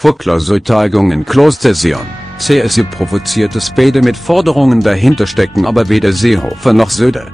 Vor Klausurtagung in Kloster Sion, CSU provoziert SPD mit Forderungen dahinter stecken aber weder Seehofer noch Söder.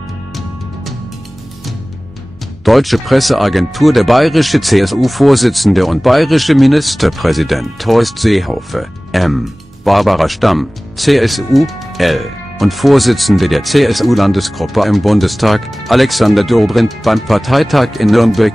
Deutsche Presseagentur Der bayerische CSU-Vorsitzende und bayerische Ministerpräsident Horst Seehofer, M., Barbara Stamm, CSU, L., und Vorsitzende der CSU-Landesgruppe im Bundestag, Alexander Dobrindt beim Parteitag in Nürnberg.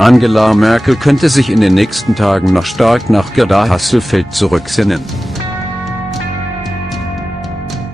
Angela Merkel könnte sich in den nächsten Tagen noch stark nach Gerda Hasselfeld zurücksinnen.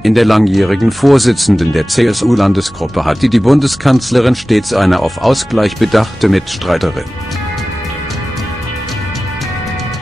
In der langjährigen Vorsitzenden der CSU-Landesgruppe hatte die Bundeskanzlerin stets eine auf Ausgleich bedachte Mitstreiterin.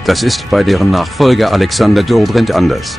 Das ist bei deren Nachfolger Alexander Dobrindt anders.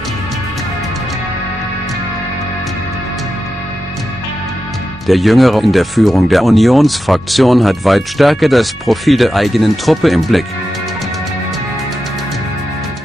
Der Jüngere in der Führung der Unionsfraktion hat weit stärker das Profil der eigenen Truppe im Blick.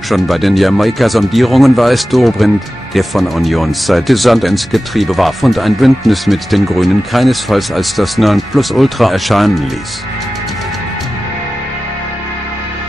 Schon bei den Jamaika-Sondierungen war es Dobrindt, der von Unionsseite Sand ins Getriebe warf und ein Bündnis mit den Grünen keinesfalls als das Nonplusultra erscheinen ließ.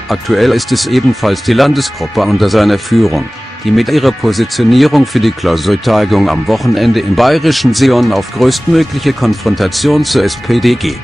Aktuell ist es ebenfalls die Landesgruppe unter seiner Führung, die mit ihrer Positionierung für die Klausurtagung am Wochenende im bayerischen Sion auf größtmögliche Konfrontation zur SPD geht.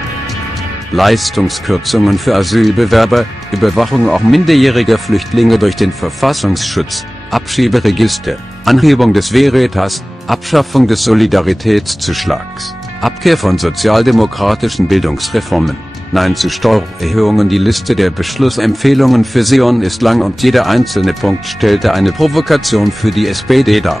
Leistungskürzungen für Asylbewerber, Überwachung auch minderjähriger Flüchtlinge durch den Verfassungsschutz, Abschieberegister, Anhebung des Veritas, Abschaffung des Solidaritätszuschlags, Abkehr von sozialdemokratischen Bildungsreformen, Nein zu Steuererhöhungen Die Liste der Beschlussempfehlungen für Sion ist lang und jeder einzelne Punkt stellte eine Provokation für die SPD dar.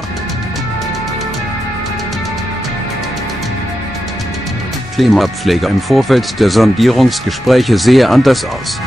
Klimapflege im Vorfeld der Sondierungsgespräche sehe anders aus.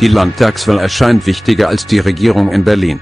Die Landtagswahl erscheint wichtiger als die Regierung in Berlin.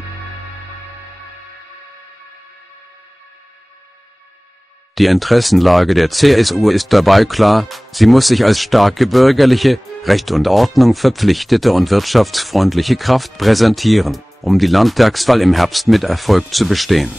Die Interessenlage der CSU ist dabei klar, sie muss sich als starke bürgerliche, Recht und Ordnung verpflichtete und wirtschaftsfreundliche Kraft präsentieren, um die Landtagswahl im Herbst mit Erfolg zu bestehen.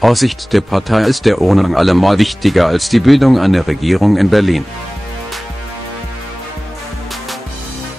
Aus Sicht der Partei ist der Ordnung allemal wichtiger als die Bildung einer Regierung in Berlin.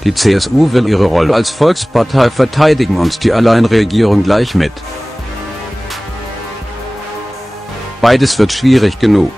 Die CSU will ihre Rolle als Volkspartei verteidigen und die Alleinregierung gleich mit. Beides wird schwierig genug.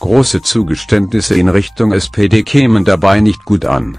Große Zugeständnisse in Richtung SPD kämen dabei nicht gut an.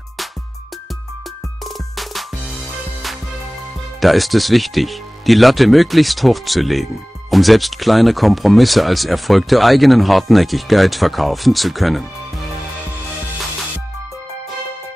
Da ist es wichtig, die Latte möglichst hoch zu legen, um selbst kleine Kompromisse als Erfolg der eigenen Hartnäckigkeit verkaufen zu können.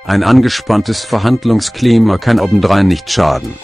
Ein angespanntes Verhandlungsklima kann obendrein nicht schaden.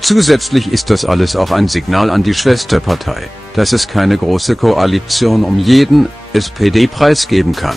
Zusätzlich ist das alles auch ein Signal an die Schwesterpartei, dass es keine große Koalition um jeden SPD-Preis geben kann.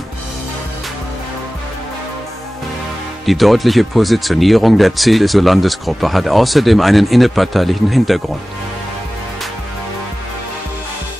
Die deutliche Positionierung der CSU-Landesgruppe hat außerdem einen innerparteilichen Hintergrund.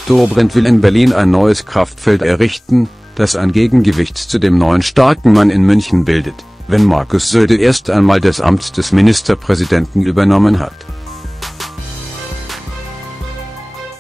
Dobrindt will in Berlin ein neues Kraftfeld errichten, das ein Gegengewicht zu dem neuen starken Mann in München bildet, wenn Markus Söder erst einmal das Amt des Ministerpräsidenten übernommen hat.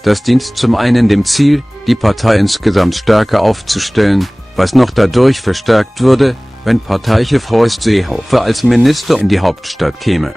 Das dient zum einen dem Ziel, die Partei insgesamt stärker aufzustellen, was noch dadurch verstärkt würde, wenn Parteichef Horst Seehofer als Minister in die Hauptstadt käme.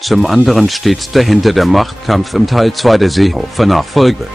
Zum anderen steht dahinter der Machtkampf im Teil 2 der Seehofer-Nachfolge.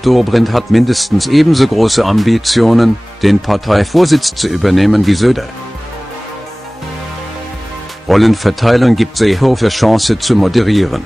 Dobrindt hat mindestens ebenso große Ambitionen, den Parteivorsitz zu übernehmen wie Söder. Rollenverteilung gibt Seehofer Chance zu moderieren.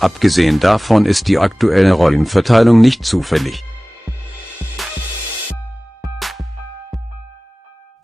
Abgesehen davon ist die aktuelle Rollenverteilung nicht zufällig.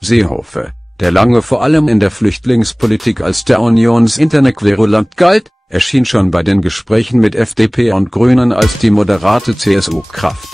Seehofer, der lange vor allem in der Flüchtlingspolitik als der unionsinterne Querulant galt, erschien schon bei den Gesprächen mit FDP und Grünen als die moderate CSU-Kraft.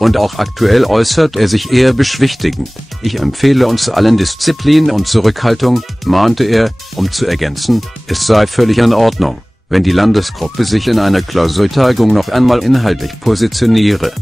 Und auch aktuell äußert er sich eher beschwichtigend. Ich empfehle uns allen Disziplin und Zurückhaltung, mahnte er, um zu ergänzen, es sei völlig in Ordnung, wenn die Landesgruppe sich in einer Klausurtagung noch einmal inhaltlich positioniere.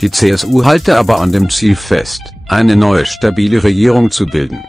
Die CSU halte aber an dem Ziel fest, eine neue stabile Regierung zu bilden.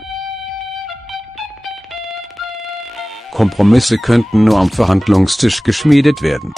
Kompromisse könnten nur am Verhandlungstisch geschmiedet werden.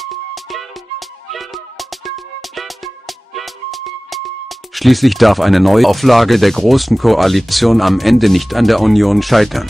Schließlich darf eine Neuauflage der Großen Koalition am Ende nicht an der Union scheitern.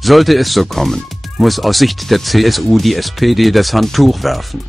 Sollte es so kommen, muss aus Sicht der CSU die SPD das Handtuch werfen.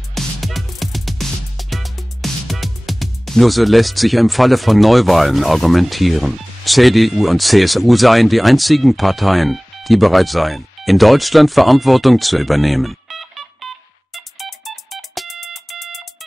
Nur so lässt sich im Falle von Neuwahlen argumentieren, CDU und CSU seien die einzigen Parteien, die bereit seien, in Deutschland Verantwortung zu übernehmen.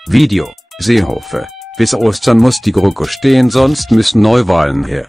Video, Seehofer, bis Ostern muss die GroKo stehen sonst müssen Neuwahlen her.